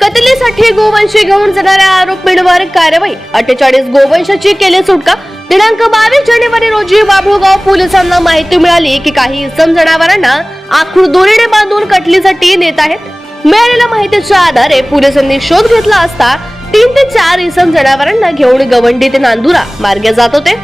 कतलीसाठी गोवंशी घेऊन जाणाऱ्या आरोपींवर कारवाई. अठ्ठेचाळीस गोवंशाची केली सुटका. दिनांक बावीस जानेवारी रोजी बाभुळगाव पोलिसांना माहिती मिळाली की काही इसम जनावरांना आखूड दोरीने बांधून कटलीसाठी नेत आहेत. मिळालेल्या माहितीच्या आधारे पोलिसांनी शोध घेतला असता तीन ते चार इसम जनावरांना घेऊन गवंडी ते नांदुरा मार्गे जात होते.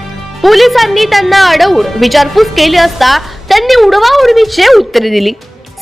पोलिसांनी त्यांना अडवून विचारपूस केली असता त्यांनी उडवा उडवीचे उत्तरे दिली.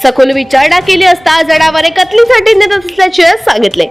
सखोल विचारणा केली असता जनावरे कतलीसाठी नेत असल्याचे सांगितले.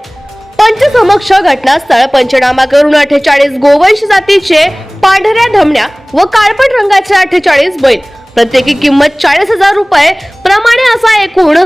पंचसमक्ष घटनास्थळ पंचनामा करून अठ्ठेचाळीस गोवंश जातीचे पांढऱ्या धमण्या व काळपट रंगाचे अठ्ठेचाळीस बैल. प्रत्येकी किंमत चाळीस हजार रुपये. प्रमाणे असा एकूण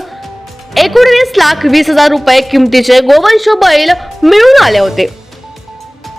एकोणवीस लाख वीस हजार रुपये किमतीचे गोवंश बैल मिळून आले होते.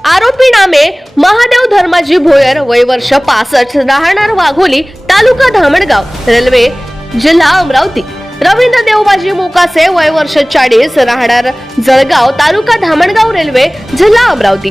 आरोपी नामे महादेव धर्माजी भोयर वय वर्ष पासष्ट राहणार वाघोली तालुका धामणगाव रेल्वे जिल्हा अमरावती. रवींद्र देवबाजी मोकासे वय वर्ष चाळीस राहणार जळगाव तालुका धामणगाव रेल्वे जिल्हा अमरावती.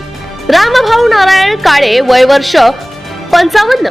रामभाऊ नारायण काळे वय वर्ष पंचावन्न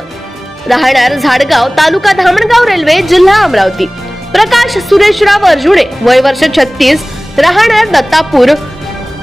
राहणार झाडगाव तालुका धामणगाव रेल्वे जिल्हा अमरावती. प्रकाश सुरेशराव अर्जुने वय वर्ष छत्तीस राहणार दत्तापूर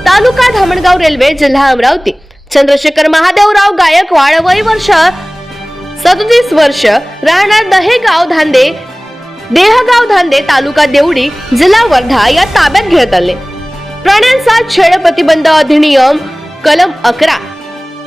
तालुका धामणगाव रेल्वे जिल्हा अमरावती. चंद्रशेखर महादेवराव गायकवाड वय वर्ष सदतीस वर्ष राहणार दहेगाव धांदे देहगाव धांदे तालुका देवडी जिल्हा वर्धा या ताब्यात घेण्यात आले. प्राण्यांचा छेड प्रतिबंध अधिनियम कलम अकरा.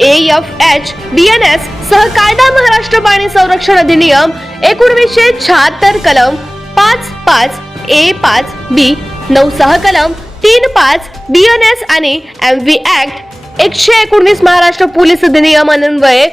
A F H B N S सह कायदा महाराष्ट्र प्राणी संरक्षण अधिनियम एकोणवीसशे शहात्तर कलम पाच पाच ए पाच बी नऊ सह कलम तीन पाच बी एन एस आणि एम व्ही ऍक्ट एकशे एकोणवीस महाराष्ट्र पोलीस अधिनियम अन्वये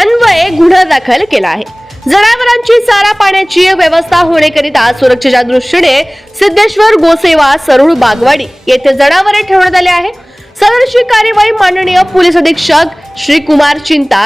अन्वये गुन्हा दाखल केला आहे. जनावरांची चारा पाण्याची व्यवस्था होण्याकरिता सुरक्षेच्या दृष्टीने सिद्धेश्वर गोसेवा सरुळ बागवाडी येथे जनावरे ठेवण्यात आले आहे सदरची कार्यवाही माननीय पोलीस अधीक्षक श्री कुमार चिंता.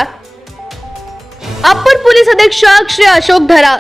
अप्पर पोलीस अधीक्षक श्री अशोक धरा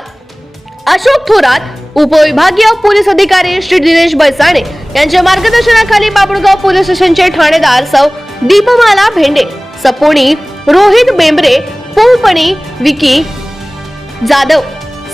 अशोक थोरात उपविभागीय पोलीस अधिकारी श्री दिनेश बैसाणे यांच्या मार्गदर्शनाखाली बाबुळगाव पोलीस स्टेशनचे ठाणेदार सौ दीपमाला भेंडे सपोणी रोहित बेंबरे पोपणी विकी जाधव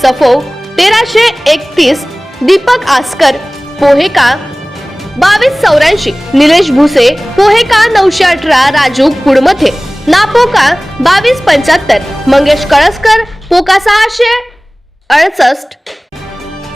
सफो तेराशे एकतीस दीपक आस्कर पोहेका बावीस चौऱ्याऐंशी निलेश भुसे पोहेका नऊशे अठरा राजू कुडमध्ये नापोका बावीस पंच्याहत्तर मंगेश कळसकर पोका सहाशे अडसष्ट.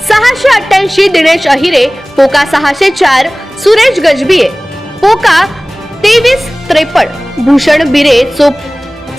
सहाशे अठ्ठ्याऐंशी दिनेश अहिरे पोका सहाशे चार सुरेश गजबिये पोका तेवीस त्रेपन्न भूषण बिरे चोप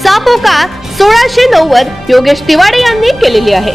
चा पोका सोळाशे नव्वद योगेश तिवाडे यांनी केलेली आहे.